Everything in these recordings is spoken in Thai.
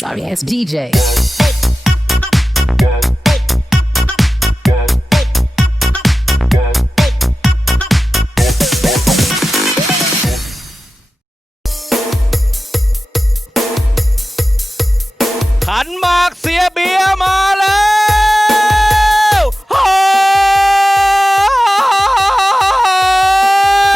sorry ass DJ.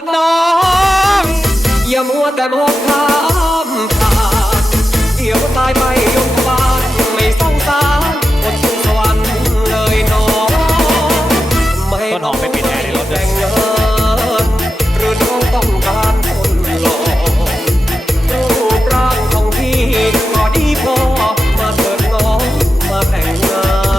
ดน้อง อย่ามัวแต่มองเขา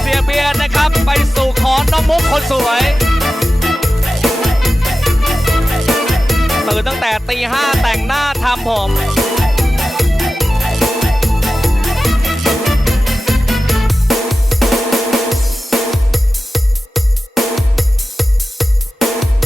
เสียเปรียดนะครับ ไปสู่ขอนน้ำมุกคนสวยตื่นตั้งแต่ตีห้าแต่งหน้าทำผม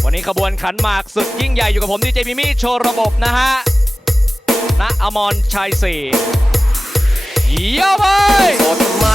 วันนี้ขบวนขันหมากสุดยิ่งใหญ่อยู่กับผมดีเจมิมี่โชว์ระบบนะฮะณอมรชัยสี่ เยี่ยมไปโสดทำไม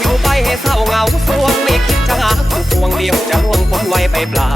อยู่ไปให้เศร้าเหงาสวงไม่คิดจะหาคู่ควงเดียวจะห่วงคนไว้ไปเปล่า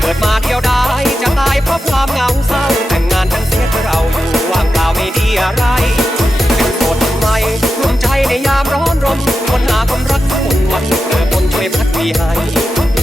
เกิดมาเดียวไดายจะตายเพราะความเหงาเศร้าแต่งงานกันเสียเพื่อเราอยู่ว่างเปล่าไม่ดีอะไรเป็นโสดทำไมรวมใจในยามร้อนรนคนหาความรักคนวันเกิดคนช่วยพัดวีให้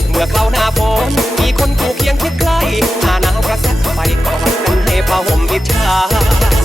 เมื่อเข้าหน้าฝนมีคนคู่เคียงคิดใกล้หน้าหนาวกระแสไปก่อนกันให้ผ้าห่มอิจฉา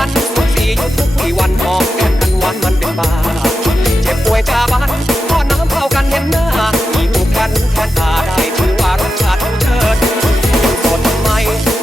ารักกันสุขสีอยู่ทุกวี่วันมองแก้มกันวันมันเป็นบ้าเจ็บป่วยกาบันพอน้ำเข้ากันเห็นหน้ามีหูแคนแคนตาได้ถือว่ารสชาติเชิดเป็นโสดทำไม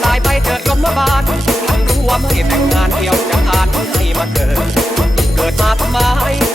ตายไปเถิดยมบาลท่านรู้ว่าไม่แต่งงานเดียวจะผ่านให้มาเกิด เกิดมาทำไม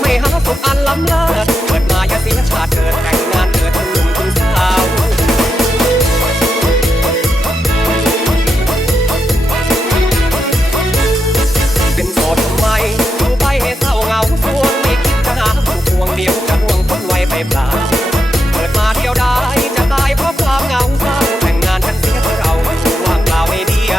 ไม่หาสุขอันล้ำเลิศเกิดมาอย่าเสียชาติเกิดแต่ง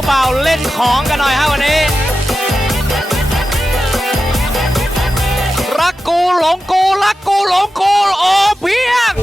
ให้เบาเล่นของกันหน่อยฮะวันนี้ รักกูหลงกูรักกูหลงกูโอ้เพียง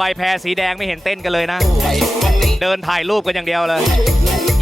บายแพรสีแดงไม่เห็นเต้นกันเลยนะไว้วันนี้เดินถ่ายรูปกันอย่างเดียวเลย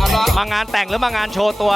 อะไรมางานแต่งหรือมางานโชว์ตัว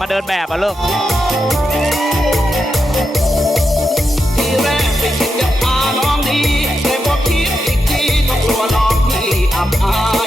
มาเดินแบบอะเลิกทีแรกไม่คิดจะพาน้องหนีแต่พอคิดอีกทีก็กลัวน้องพี่อับอา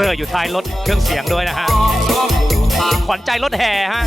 ซอร์อยู่ท้ายรถเครื่องเสียงด้วยนะฮะ ขวัญใจรถแห่ฮะ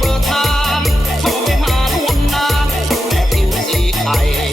เปิดทางเข้าไปหานวลนาแม่ผิวสีไข่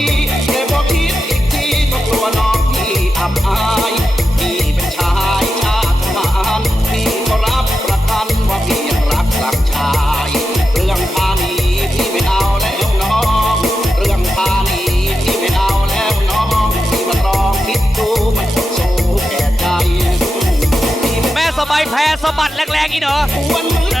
รงอีเนอะควรอเอ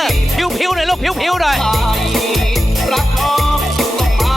อพิ้วๆหน่อยลูกพิ้วๆหน่อย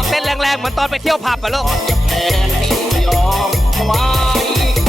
เต้นแรงๆเหมือนตอนไปเที่ยวผับอะลูกจะแพงพี่ก็ยอมถวาย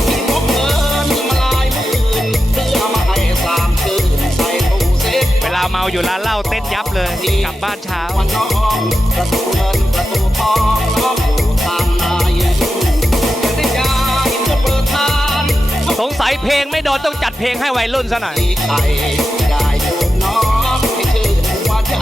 พี่พกเงินมาลายหมื่นเพื่อมาให้สามคืนใส่ตู้เซฟเวลาเมาอยู่ร้านเหล้าเต้นยับเลยกลับบ้านเช้า สัยเพลงไม่โดนต้องจัดเพลงให้วัยรุ่นซะหน่อยไข่จะได้จูน้องที่ชื่นหัวใจ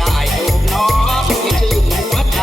ได้จูบน้องให้ชื่นหัวใจ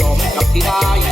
สมกับที่ได้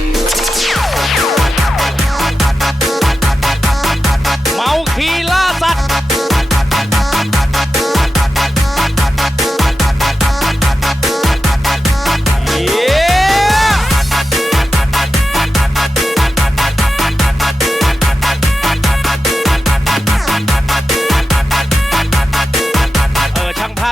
Radio.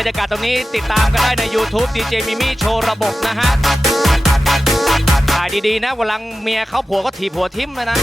บรรยากาศตรงนี้ติดตามกันได้ใน YouTube ดีเจมิมี่โชว์ระบบนะฮะถ่ายดีๆนะวันหลังเมียเขาผัวก็ถีบหัวทิ่มเลยนะ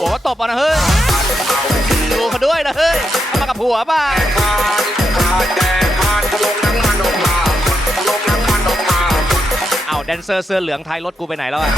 ผัวก็ตบเอานะเฮ้ยดูเขาด้วยนะเฮ้ยเอามากับผัวป่ะเอาแดนเซอร์เสื้อเหลืองท้ายรถกูไปไหนแล้วอะ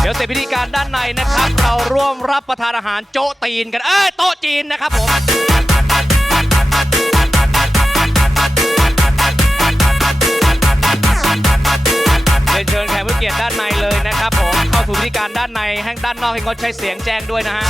เดี๋ยวเสร็จพิธีการด้านในนะครับ เราร่วมรับประทานอาหารโจ๊ะตีนกัน เอ้ยโต๊ะจีนนะครับผมเรียนเชิญแขกผู้เกียรติด้านในเลยนะครับผมเข้าสู่พิธีการด้านในแห่งด้านนอกให้งดใช้เสียงแจ้งด้วยนะฮะ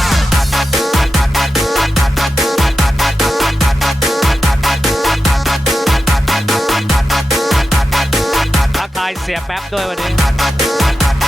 ายเสียแป๊บด้วยวันนี้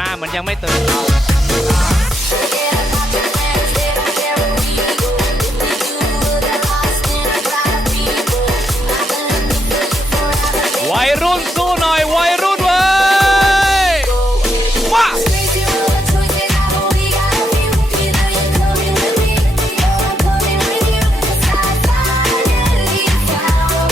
หน้าเหมือนยังไม่ตื่น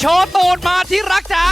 โชว์ตูดมาที่รักจ๋า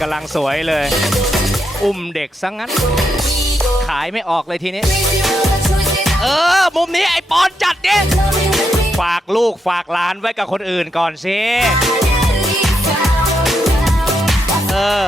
กำลังสวยเลย อุ้มเด็กซะงั้น ขายไม่ออกเลยทีนี้ เออ มุมนี้ไอ้ปอนจัดดิฝากลูกฝากหลานไว้กับคนอื่นก่อนสิเออ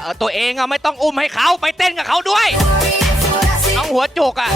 เออตัวเองอะไม่ต้องอุ้มให้เขาไปเต้นกับเขาด้วย น้องหัวจุกอะ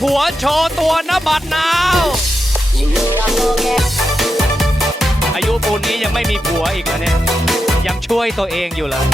ผัวโชว์ตัวนะบัดนาว อายุปูนนี้ยังไม่มีผัวอีกนะเนี่ย ยังช่วยตัวเองอยู่เลย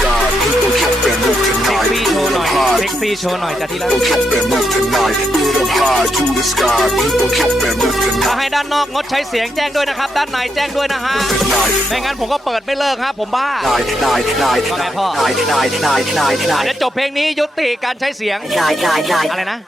ซี่โชว์ห Put 'em น่อย high. เซ็กซี่โชว์หน่อยจ้ะที่รัก People jump and move tonight. Put 'em high to the sky. People jump and move ถ้า tonight. ให้ด้านนอกงดใช้เสียงแจ้งด้วยนะครับ ด้านในแจ้งด้วยนะฮะ Tonight. ไม่งั้นผมก็เปิดไม่เลิกฮะผมบ้า Night, night, night, Con night, này po. night, night, night, night, อะ night. เดี๋ยวจบเพลงนี้ยุติการใช้เสียง Night, night, night. อะไรนะ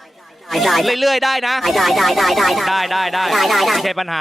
Night, night, เรื่อยๆได้นะ night, night, night, night, night. ได้ได้ได้ไม่ใช่ปัญหา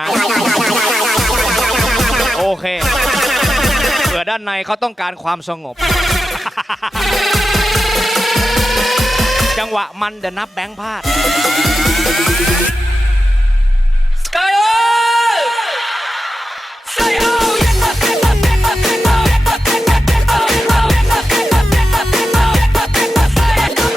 โอเคเผื่อด้านในเขาต้องการความสงบ จังหวะมันเดี๋ยวนับแบงค์พลาด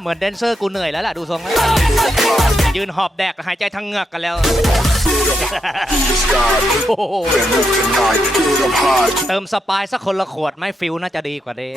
เหมือนแดนเซอร์กูเหนื่อยแล้วล่ะดูทรงแล้วยืนหอบแดกหายใจทางเหงือกกันแล้ว โอ้โหเติมสปายสักคนละขวดไหม่ฟิลน่าจะดีกว่าเด้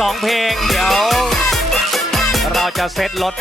สองเพลง เดี๋ยว เราจะเซตรถ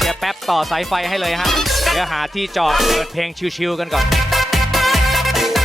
เดี๋ยวแป๊บต่อสายไฟให้เลยฮะ เดี๋ยวหาที่จอดเปิดเพลงชิวๆกันก่อน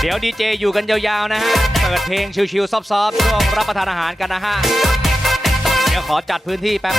เดี๋ยวดีเจอยู่กันยาวๆนะฮะ เปิดเพลงชิวๆซอฟๆช่วงรับประทานอาหารกันนะฮะ เดี๋ยวขอจัดพื้นที่แป๊บ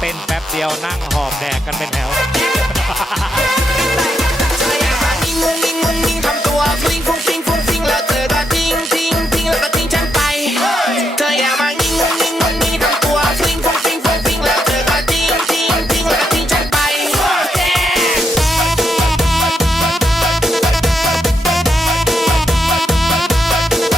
เป็นแป๊บเดียวนั่งหอบแดกกันเป็นแถว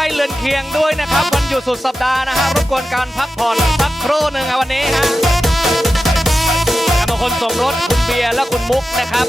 ใกล้เรือนเคียงด้วยนะครับวันหยุดสุดสัปดาห์นะฮะรบกวนการพักผ่อนสักครู่หนึ่งอะวันนี้ฮะและบางคนส่งรถคุณเบียร์และคุณมุกนะครับ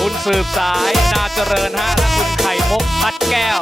คุณสืบสายนาเจริญฮะและคุณไข่มุกพัดแก้ว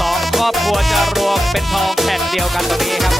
สองครอบครัวจะรวมเป็นทองแผ่นเดียวกันตรงนี้ครับ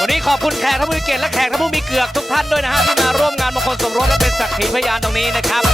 วันนี้ขอบคุณแขกท่านผู้มีเกียรติและแขกท่านผู้มีเกือกทุกท่านด้วยนะฮะที่มาร่วมงานมงคลสมรสและเป็นสักขีพยานตรงนี้นะครับ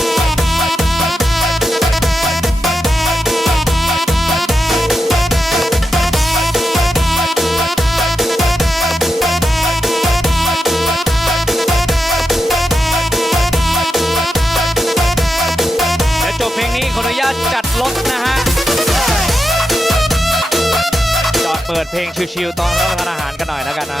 ชิวๆตอนรับประทานอาหารกันหน่อยแล้วกันนะ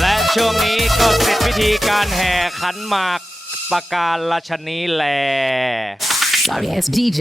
และช่วงนี้ก็เสร็จพิธีการแห่ขันหมากประการราชนีแล Sorry ass DJ.